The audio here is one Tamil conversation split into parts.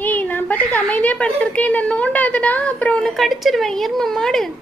நான் பாட்டுக்கு அமைதியாக படுத்திருக்கேன். என்ன நோண்டாதடா. அப்புறம் உன்னை கடிச்சிருவேன். எரும மாடு.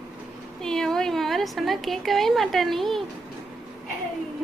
ஐயோ இவன் வேற சொன்னா கேட்கவே மாட்டான் நீ.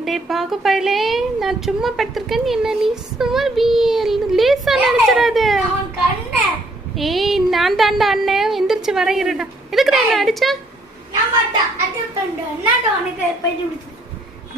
டே பாக்கு பயலே. நான் சும்மா படுத்திருக்கேன். என்ன நீ சும்மா வீ- லேசா நினைச்சிடாத. ஏய் நான் தாண்டா அண்ணன். எந்திரிச்சு வர இருடா. எதுக்குடா என்ன அடிச்சா?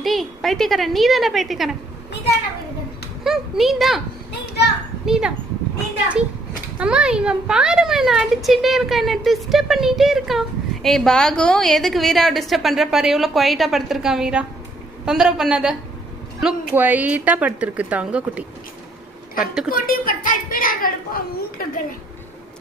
டேய் பைத்தியக்காரன். நீ தானே பைத்தியக்காரன். நீ தான் நீ தான் நீ தான் சீ. அம்மா இவன் பாருமா என்ன அடிச்சுட்டே இருக்கான். என்ன டிஸ்டர்ப் பண்ணிட்டே இருக்கான். ஏய் பாகு எதுக்கு வீராவை டிஸ்டர்ப் பண்ற பாரு. எவ்வளோ குவைட்டா படுத்திருக்கான் வீரா. தொந்தரவு பண்ணாத. இவ்வளோ குவைட்டா படுத்திருக்கு தங்க குட்டி பட்டுக்குட்டி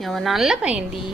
அவன் நல்ல பையன்டி.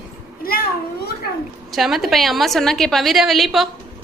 சமத்து பையன் அம்மா சொன்னா கேட்பான். வீரா வெளியே போ.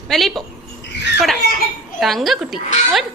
வெளியே போ. போடா. தங்க குட்டி ஓடு